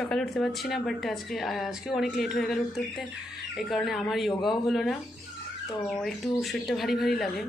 সকালে উঠতে পারছি না বাট আজকে, আজকেও অনেক লেট হয়ে গেল উঠতে উঠতে। এই কারণে আমার যোগাও হলো না, তো একটু শরীরটা ভারী ভারী লাগে।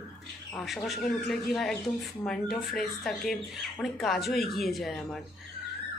আর সকাল সকাল উঠলে কি হয়, একদম মাইন্ডটাও ফ্রেশ থাকে, অনেক কাজও এগিয়ে যায় আমার।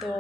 তো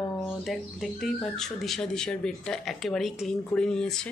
দেখ, দেখতেই পাচ্ছ দিশা, দিশার বেডটা একেবারেই ক্লিন করে নিয়েছে।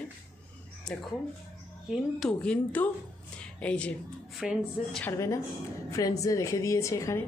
দেখো, কিন্তু কিন্তু, এই যে ফ্রেন্ডসদের ছাড়বে না ফ্রেন্ডসদের রেখে দিয়েছে এখানে।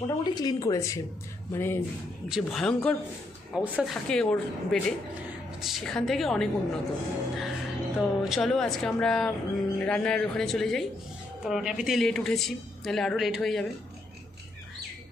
মোটামুটি ক্লিন করেছে। মানে যে ভয়ঙ্কর অবস্থা থাকে ওর বেডে সেখান থেকে অনেক উন্নত। তো চলো আজকে আমরা রান্নার ওখানে চলে যাই। কারণ এমনিতেই লেট উঠেছি, নাহলে আরও লেট হয়ে যাবে।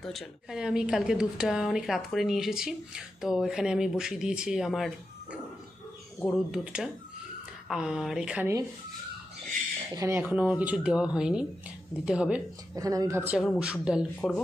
তো চলো। এখানে আমি কালকে দুধটা অনেক রাত করে নিয়ে এসেছি। তো এখানে আমি বসিয়ে দিয়েছি আমার গরুর দুধটা। আর এখানে এখানে এখনও কিছু দেওয়া হয়নি, দিতে হবে। এখানে আমি ভাবছি এখন মুসুর ডাল করব।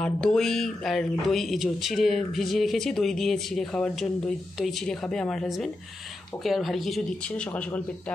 আর দই আর দই এই যে চিড়ে ভিজিয়ে রেখেছি, দই দিয়ে চিড়ে খাওয়ার জন্য দই দই চিড়ে খাবে আমার হাজব্যান্ড ওকে আর ভারী কিছু দিচ্ছি না, সকাল সকাল পেটটা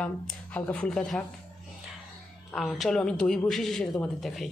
হালকা ফুলকা থাক। আর চলো আমি দই বসিয়েছি, সেটা তোমাদের দেখাই।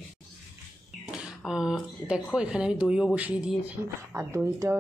দেখো, এখানে আমি দইও বসিয়ে দিয়েছি, আর দইটা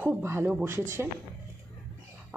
খুব ভালো বসেছে।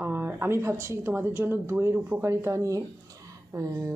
আর আমি ভাবছি তোমাদের জন্য দইয়ের উপকারিতা নিয়ে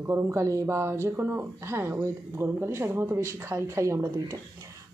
গরমকালে বা যে কোনো হ্যাঁ ওই গরমকালে সাধারণত বেশি খাই খাই আমরা দইটা।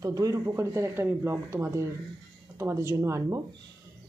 তো দইয়ের উপকারিতার একটা আমি ব্লগ তোমাদের তোমাদের জন্য আনব।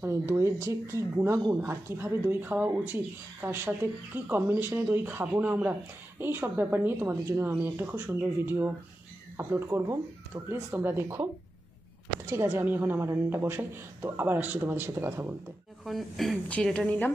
মানে দইয়ের যে কী গুণাগুণ আর কীভাবে দই খাওয়া উচিত, তার সাথে কী কম্বিনেশনে দই খাব না আমরা, এই সব ব্যাপার নিয়ে তোমাদের জন্য আমি একটা খুব সুন্দর ভিডিও আপলোড করব। তো প্লিজ তোমরা দেখো। ঠিক আছে, আমি এখন আমার রান্নাটা বসাই। তো আবার আসছি তোমাদের সাথে কথা বলতে। এখন চিড়েটা নিলাম,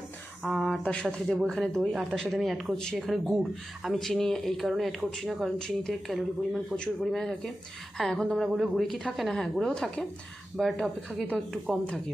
আর তার সাথে দেবো এখানে দই, আর তার সাথে আমি অ্যাড করছি এখানে গুড়। আমি চিনি এই কারণে অ্যাড করছি না, কারণ চিনিতে ক্যালোরি পরিমাণ প্রচুর পরিমাণে থাকে। হ্যাঁ এখন তোমরা বলবে, গুড়ে কি থাকে? না হ্যাঁ গুড়েও থাকে বাট অপেক্ষা অপেক্ষাকৃত একটু কম থাকে।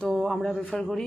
তো আমরা প্রেফার করি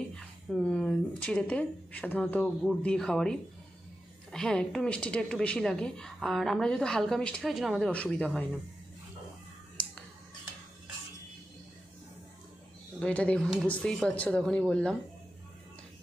চিড়েতে সাধারণত গুড় দিয়ে খাওয়ারই। হ্যাঁ একটু মিষ্টিটা একটু বেশি লাগে, আর আমরা যেহেতু হালকা মিষ্টি খাই জন্য আমাদের অসুবিধা হয় না। তো এটা দেখুন, বুঝতেই পারছ, তখনই বললাম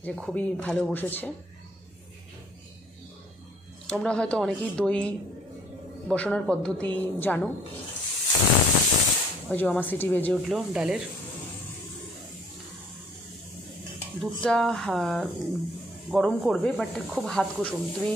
যে খুবই ভালো বসেছে। তোমরা হয়তো অনেকেই দই বসানোর পদ্ধতি জানো। ওই যে আমার সিটি বেজে উঠল ডালের। দুধটা গরম করবে বাট খুব হাত কুসুম। তুমি,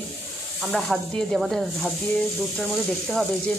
আমরা হাত দিয়ে আমাদের হাত দিয়ে দুধটার মধ্যে দেখতে হবে যে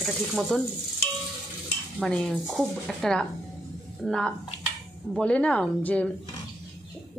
এটা ঠিক মতন মানে খুব একটা না বলে না, যে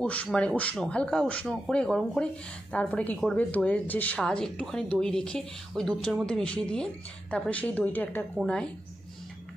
উষ মানে উষ্ণ, হালকা উষ্ণ করে, গরম করে, তারপরে কি করবে, দইয়ের যে সাজ একটুখানি দই রেখে ওই দুধটার মধ্যে মিশিয়ে দিয়ে, তারপরে সেই দইটা একটা কোনায়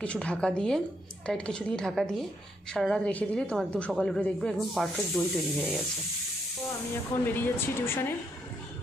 কিছু ঢাকা দিয়ে, টাইট কিছু দিয়ে ঢাকা দিয়ে সারা রাত রেখে দিলে তোমার একদম সকালে উঠে দেখবে একদম পারফেক্ট দই তৈরি হয়ে গেছে। তো আমি এখন বেরিয়ে যাচ্ছি টিউশনে।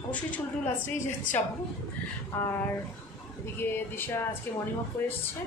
অবশ্যই চুল টুল আসতেই যাব আর এদিকে দিশা আজকে মর্নিং ওয়াক করে এসছে।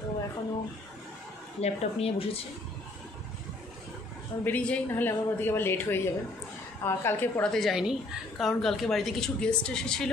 তো এখনও ল্যাপটপ নিয়ে বসেছে। আমি বেরিয়ে যাই, নাহলে আমার ওদিকে আবার লেট হয়ে যাবে। আর কালকে পড়াতে যাইনি, কারণ কালকে বাড়িতে কিছু গেস্ট এসেছিল,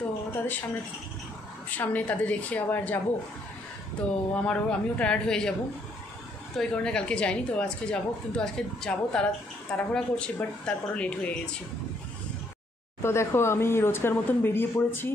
তো তাদের সামনে সামনে তাদের রেখে আবার যাব। তো আমারও, আমিও টায়ার্ড হয়ে যাব। তো এই কারণে কালকে যাইনি, তো আজকে যাব, কিন্তু আজকে যাব তারা, তাড়াহুড়া করছে বাট তারপরও লেট হয়ে গেছি। তো দেখো, আমি রোজকার মতন বেরিয়ে পড়েছি,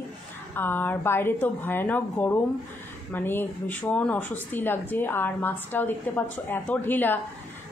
আর বাইরে তো ভয়ানক গরম মানে ভীষণ অস্বস্তি লাগছে, আর মাছটাও দেখতে পাচ্ছ, এত ঢিলা।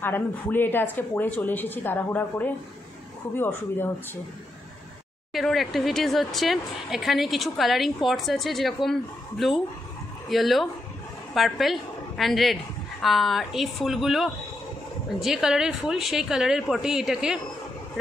আর আমি ভুলে এটা আজকে পড়ে চলে এসেছি তাড়াহুড়া করে। খুবই অসুবিধা হচ্ছে। ওর অ্যাক্টিভিটিস হচ্ছে, এখানে কিছু কালারিং পটস আছে যেরকম blue yellow purple and red আর এই ফুলগুলো, যে কালারের ফুল, সেই কালারের পটেই এটাকে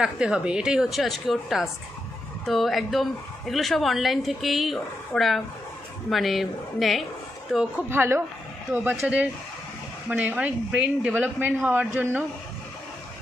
রাখতে হবে। এটাই হচ্ছে আজকে ওর টাস্ক তো একদম এগুলো সব অনলাইন থেকেই ওরা মানে নেয়। তো খুব ভালো। তো বাচ্চাদের মানে অনেক ব্রেন ডেভেলপমেন্ট হওয়ার জন্য।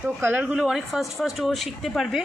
তো কালারগুলো অনেক ফার্স্ট ফার্স্ট ও শিখতে পারবে।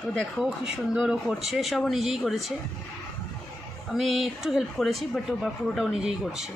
তো দেখো কি সুন্দর ও করছে সবও নিজেই করেছে। আমি একটু হেল্প করেছি বাট ও পুরোটাও নিজেই করছে।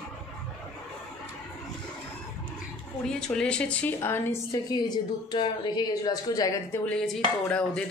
পড়িয়ে চলে এসেছি। আর নিচ থেকে এই যে দুধটা রেখে গেছিল আজকেও জায়গা দিতে ভুলে গেছি, তো ওরা ওদের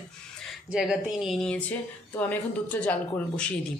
জায়গাতেই নিয়ে নিয়েছে। তো আমি এখন দুধটা জাল করে বসিয়ে দিই।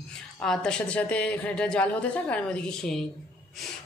আর তার সাথে সাথে এখানে এটা জাল হতে থাক, আর আমি ওদিকে খেয়ে নিই।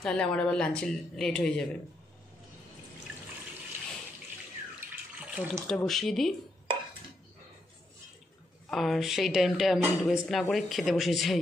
তাহলে আমার আবার লাঞ্চে লেট হয়ে যাবে। তো দুধটা বসিয়ে দিই। আর সেই টাইমটা আমি ওয়েস্ট না করে খেতে বসে যাই।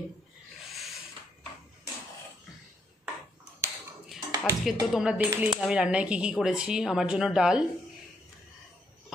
আজকে তো তোমরা দেখলেই আমি রান্নায় কী কী করেছি, আমার জন্য ডাল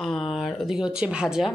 আর ওদিকে হচ্ছে ভাজা।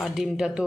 আর ডিমটা তো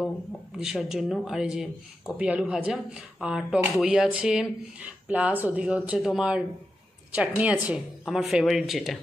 দিশার জন্য, আর এই যে কপি আলু ভাজা, আর টক দই আছে প্লাস ওদিকে হচ্ছে তোমার চাটনি আছে, আমার ফেভারিট যেটা।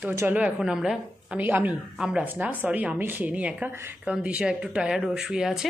তো চলো এখন আমরা, আমি আমি আমরা না সরি আমি খেয়ে নিই একা, কারণ দিশা একটু টায়ার্ড ও শুয়ে আছে,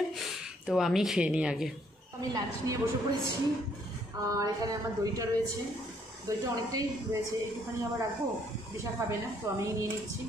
তো আমি খেয়ে নিই আগে। আমি লাঞ্চ নিয়ে বসে পড়েছি, আর এখানে আমার দইটা রয়েছে। দইটা অনেকটাই রয়েছে, একটুখানি আবার রাখব, দিশা খাবে না, তো আমিই নিয়ে নিচ্ছি।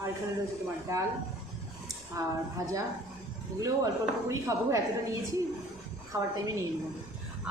আর এখানে রয়েছে তোমার ডাল আর ভাজা, এগুলোও অল্প অল্প করেই খাব, এতটা নিয়েছি, খাওয়ার টাইমে নিয়ে নেব।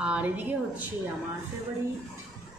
আর এদিকে হচ্ছে আমার ফেভারিট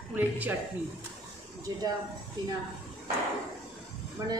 ফুলের চাটনি, যেটা কিনা মানে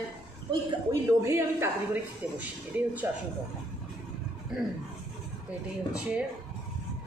ওই ওই লোভেই আমি তাড়াতাড়ি করে খেতে বসি, এটাই হচ্ছে আসল কথা। তো এটাই হচ্ছে,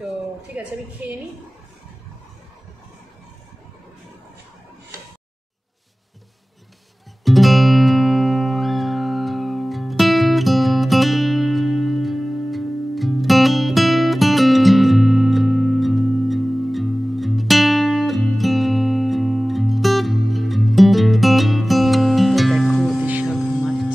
তো ঠিক আছে, আমি খেয়ে নিই।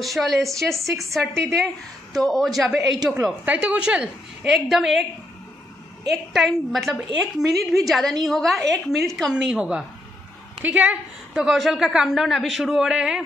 কৌশল এসছে सिक्स থার্টিতে তো ও যাবে এইট ও ক্লॉक তাই তো কৌশল एकदम एक एक टाइम मतलब एक मिनट भी ज़्यादा नहीं होगा, एक मिनट कम नहीं होगा। ठीक है? तो कौशल का काम डाउन अभी शुरू हो रहे हैं।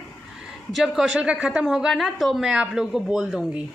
जब कौशल का ख़त्म होगा ना तो मैं आप लोगों को बोल दूँगी।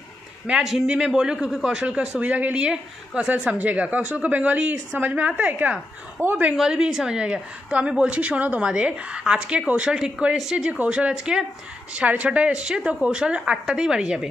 मैं आज हिंदी में बोलूँ क्योंकि कौशल का सुविधा के लिए कौशल समझेगा कौशल को बंगाली समझ में आता है क्या ও বেঙ্গলি भी समझ में गया তো আমি বলছি শোনো তোমাদের আজকে কৌশল ঠিক করে এসছে যে কৌশল আজকে সাড়ে ছটায় এসছে তো কৌশল আটটাতেই বাড়ি যাবে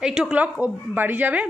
এইট ও ক্লক ও বাড়ি যাবে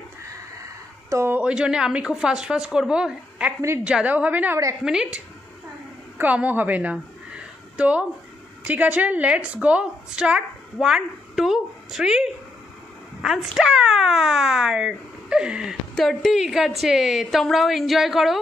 তো ওই জন্যে আমি খুব ফাস্ট ফাস্ট করব এক মিনিট জাদাও হবে না আবার এক মিনিট কমও হবে না তো ঠিক আছে let's go start one two three and start তো ঠিক আছে, তোমরাও এনজয় করো।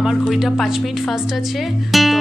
আমার ঘড়িটা পাঁচ মিনিট ফাস্ট আছে, তো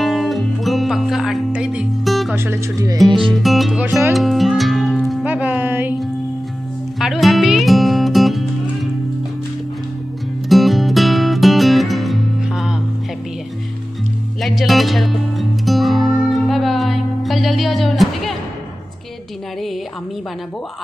পুরো পাক্কা আটটাই দিক কৌশলের ছুটি হয়ে গেছে। কৌশল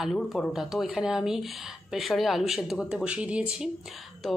আলুর পরোটা। তো এখানে আমি প্রেশারে আলু সেদ্ধ করতে বসিয়ে দিয়েছি। তো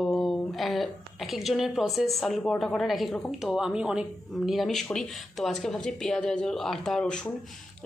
এক একজনের প্রসেস আলুর পরোটা করার এক এক রকম। তো আমি অনেক নিরামিষ করি। তো আজকে ভাবছি পেঁয়াজ, আদা রসুন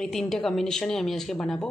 এই তিনটে কম্বিনেশনে আমি আজকে বানাবো।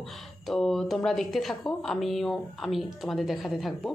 তো তোমরা দেখতে থাকো, আমিও, আমি তোমাদের দেখাতে থাকব।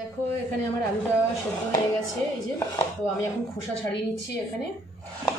দেখো, এখানে আমার আলুটা সেদ্ধ হয়ে গেছে। এই যে, তো আমি এখন খোসা ছাড়িয়ে নিচ্ছি এখানে।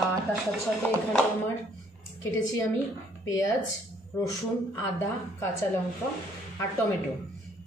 আর তার সাথে সাথে এখানে আমার কেটেছি আমি পেঁয়াজ। রসুন, আদা, কাঁচা লঙ্কা আর টমেটো।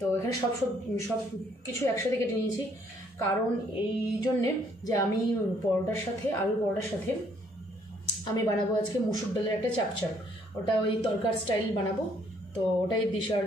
তো এখানে সব সব সব কিছু একসাথে কেটে নিয়েছি। কারণ এই জন্যে যে আমি পরোটার সাথে আলু পরোটার সাথে আমি বানাবো আজকে মুসুর ডালের একটা চাপচাপ। ওটা ওই তরকার স্টাইল বানাবো। তো ওটাই দিশার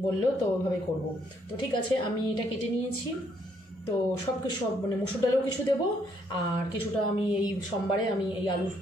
বলল, তো ওইভাবে করব। তো ঠিক আছে, আমি এটা কেটে নিয়েছি। তো সব কিছু সব মানে মুসুর ডালেও কিছু দেবো। আর কিছুটা আমি এই সোমবারে আমি এই আলুর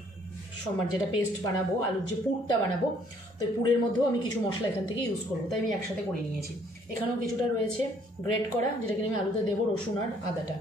সোমবার যেটা পেস্ট বানাবো, আলুর যে পুরটা বানাবো তো পুরের মধ্যেও আমি কিছু মশলা এখান থেকে ইউজ করব, তাই আমি একসাথে করে নিয়েছি। এখানেও কিছুটা রয়েছে গ্রেট করা, যেটাকে আমি আলুতে দেবো রসুন আর আদাটা।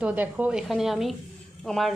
তো দেখো, এখানে আমি আমার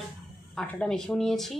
আটাটা মেখেও নিয়েছি,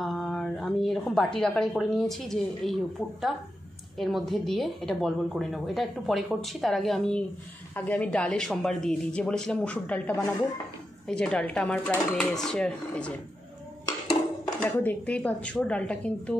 আর আমি এরকম বাটির আকারে করে নিয়েছি যে এই পুরটা এর মধ্যে দিয়ে এটা বল বল করে নেব। এটা একটু পরে করছি, তার আগে আমি আগে আমি ডালে সম্বার দিয়ে দিই। যে বলেছিলাম মুসুর ডালটা বানাবো, এই যে ডালটা আমার প্রায় হয়ে এসছে, এই যে। দেখো, দেখতেই পাচ্ছ, ডালটা কিন্তু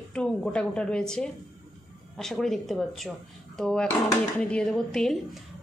একটু গোটা গোটা রয়েছে। আশা করি দেখতে পাচ্ছ। তো এখন আমি এখানে দিয়ে দেবো তেল।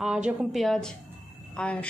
আর যেরকম পেঁয়াজ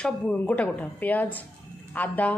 সব গোটা গোটা। পেঁয়াজ, আদা,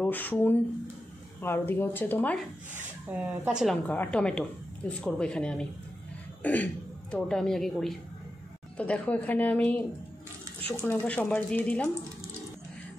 রসুন, আর ওদিকে হচ্ছে তোমার কাঁচা লঙ্কা আর টমেটো ইউজ করব এখানে আমি। তো ওটা আমি আগে করি। তো দেখো, এখানে আমি শুকনো লঙ্কা, সম্বার দিয়ে দিলাম।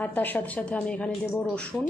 আর তার সাথে সাথে আমি এখানে দেবো রসুন।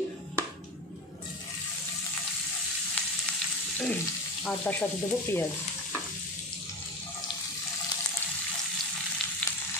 আর তার সাথে দেবো পেঁয়াজ।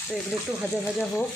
তো এগুলো একটু ভাজা ভাজা হোক।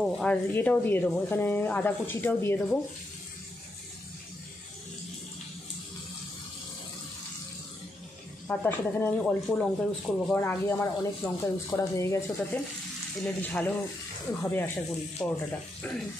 ও, আর ইয়েটাও দিয়ে দেবো, এখানে আদা কুচিটাও দিয়ে দেবো। আর তার সাথে এখানে আমি অল্প লঙ্কা ইউজ করব, কারণ আগে আমার অনেক লঙ্কা ইউজ করা হয়ে গেছে ওটাতে। এগুলো একটু ঝালও হবে আশা করি, পরোটাটা।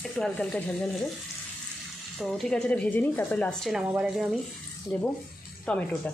একটু হালকা হালকা ঝালঝাল হবে। তো ঠিক আছে, এটা ভেজে নিই, তারপরে লাস্টে নামাবার আগে আমি দেবো টমেটোটা।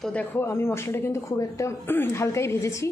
তো দেখো, আমি মশলাটা কিন্তু খুব একটা হালকাই ভেজেছি,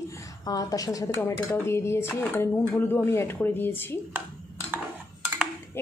আর তার সাথে সাথে টমেটোটাও দিয়ে দিয়েছি। এখানে নুন, হলুদও আমি অ্যাড করে দিয়েছি।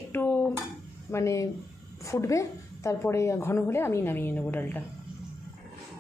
একটু মানে ফুটবে, তারপরে ঘন হলে আমি নামিয়ে নেব ডালটা।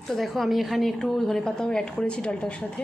তো দেখো, আমি এখানে একটু ধনে পাতাও অ্যাড করেছি ডালটার সাথে।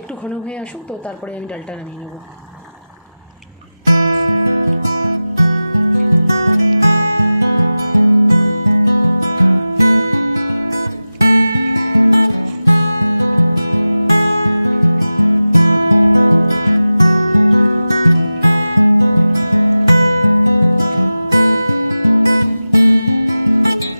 একটু ঘন হয়ে আসুক, তো তারপরে আমি ডালটা নামিয়ে নেব।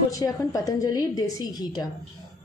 করছি এখন পতঞ্জলির দেশি ঘিটা।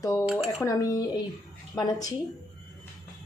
তো এখন আমি এই বানাচ্ছি।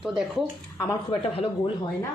তো দেখো, আমার খুব একটা ভালো গোল হয় না।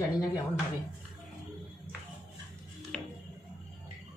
জানি না কেমন হবে।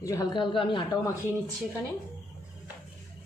এই যে হালকা হালকা আমি আটাও মাখিয়ে নিচ্ছি এখানে।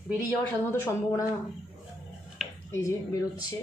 বেরিয়ে যাওয়ার সাধারণত সম্ভাবনা এই যে বেরোচ্ছে।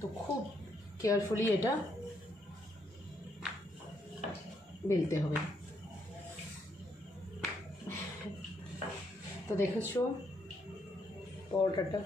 তো খুব কেয়ারফুলি এটা বেলতে হবে। তো দেখেছ? পরোটাটা।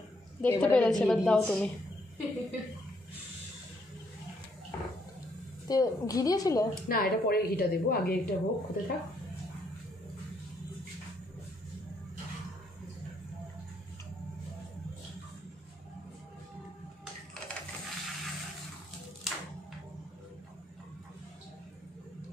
দেখতে পেরেছি এবার দাও তুমি। তো ঘি দিয়েছিলে? না এটা পরে ঘিটা দেবো আগে এটা হোক হতে থাক।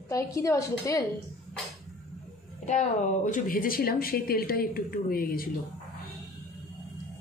তাই কি দেওয়া ছিল? তেল? এটা ওই যে ভেজেছিলাম, সেই তেলটাই একটু একটু রয়ে গেছিল।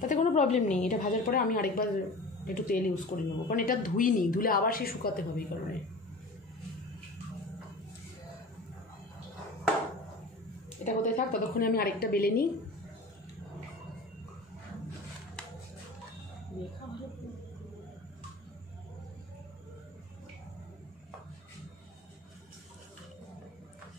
তাতে কোনো প্রবলেম নেই। এটা ভাজার পরে আমি আরেকবার একটু তেল ইউজ করে নেব। কারণ এটা ধুইনি, ধুলে আবার সে শুকাতে হবে এই কারণে। এটা কোথায় থাক? ততক্ষণে আমি আরেকটা বেলে নিই।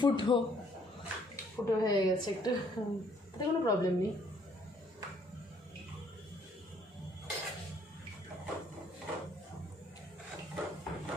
ফুটো। ফুটো হয়ে গেছে একটু। তাতে কোনো প্রবলেম নেই।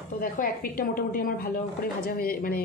তো দেখো এক পিঠটা মোটামুটি আমার ভালো করে ভাজা হয়ে মানে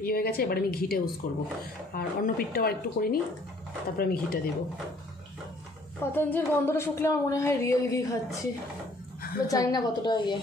ইয়ে হয়ে গেছে। এবার আমি ঘিটা ইউজ করব। আর অন্য পিঠটাও আর একটু করে নিই তারপরে আমি ঘিটা দেবো। পতঞ্জলির গন্ধটা শুকলে আমার মনে হয় রিয়েল ঘি খাচ্ছি। জানি না কতটা ইয়ে।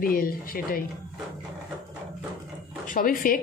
রিয়েল সেটাই। সবই ফেক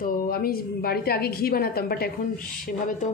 তো আমি বাড়িতে আগে ঘি বানাতাম বাট এখন সেভাবে তো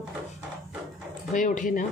হয়ে ওঠে না।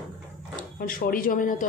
কারণ সরি জমে না তো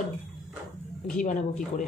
ঘি বানাবো কী করে?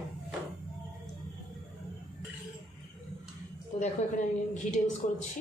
তো দেখো এখানে আমি ঘিটা ইউজ করছি।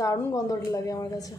দারুণ গন্ধটা লাগে আমার কাছে।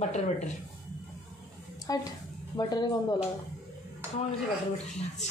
বাটার বাটার হাট বাটারের গন্ধ লাগে আমার কাছে বাটার বাটার লাগছে।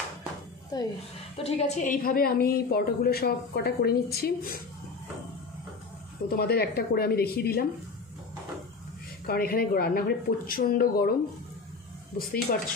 তাই? তো ঠিক আছে, এইভাবে আমি পরোটাগুলো সব কটা করে নিচ্ছি। তো তোমাদের একটা করে আমি দেখিয়ে দিলাম। কারণ এখানে রান্নাঘরে প্রচণ্ড গরম, বুঝতেই পারছ।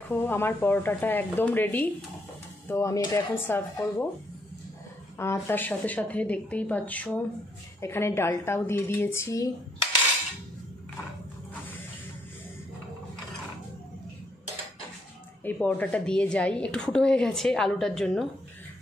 দেখো, আমার পরোটাটা একদম রেডি তো আমি এটা এখন সার্ভ করব। আর তার সাথে সাথে দেখতেই পাচ্ছ, এখানে ডালটাও দিয়ে দিয়েছি। এই পরোটাটা দিয়ে যাই। একটু ফুটো হয়ে গেছে আলুটার জন্য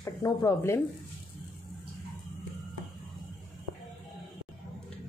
বাট নো প্রবলেম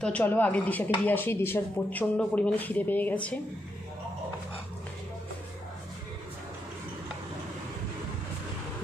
তো চলো আগে দিশাকে দিয়ে আসি। দিশার প্রচণ্ড পরিমাণে খিদে পেয়ে গেছে।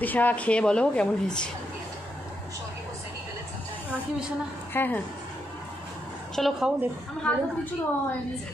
দিশা খেয়ে বলো কেমন হয়েছে? হ্যাঁ হ্যাঁ। চলো খাও দেখো।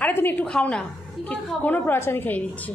আরে তুমি একটু খাও না? কোনো প্রয়াস আমি খাইয়ে দিচ্ছি।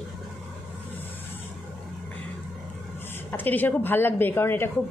আজকে দিশার খুব ভালো লাগবে কারণ এটা খুব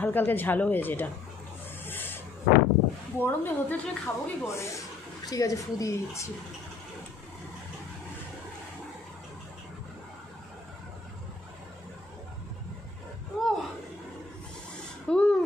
হালকা হালকা ঝালও হয়েছে এটা। গরম যে হতে চলে খাব কি করে ঠিক আছে ফু দিয়ে দিচ্ছি।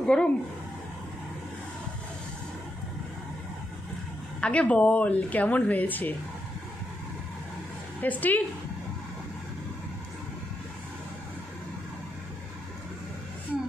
গরম। আগে বল কেমন হয়েছে? টেস্টি?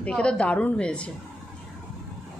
দেখে তো দারুণ হয়েছে।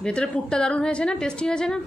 ভেতরে পুরটা দারুণ হয়েছে না? টেস্টি হয়েছে না?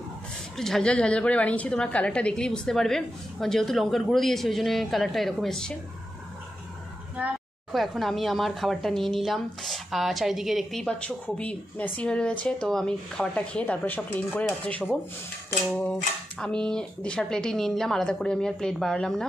একটু ঝালঝাল ঝালঝাল করে বানিয়েছি, তোমরা কালারটা দেখলেই বুঝতে পারবে। যেহেতু লঙ্কার গুঁড়ো দিয়েছি, ওই জন্য কালারটা এরকম এসছে। দেখো, এখন আমি আমার খাবারটা নিয়ে নিলাম। চারিদিকে দেখতেই পাচ্ছ, খুবই মেসি হয়ে রয়েছে। তো আমি খাবারটা খেয়ে তারপরে সব ক্লিন করে রাত্রে শোবো। তো আমি দিশার প্লেটেই নিয়ে নিলাম, আলাদা করে আমি আর প্লেট বাড়ালাম না।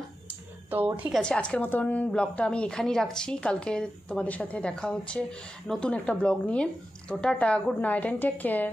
তো ঠিক আছে, আজকের মতন ব্লগটা আমি এখানেই রাখছি। কালকে তোমাদের সাথে দেখা হচ্ছে নতুন একটা ব্লগ নিয়ে। তো tata, good night and take care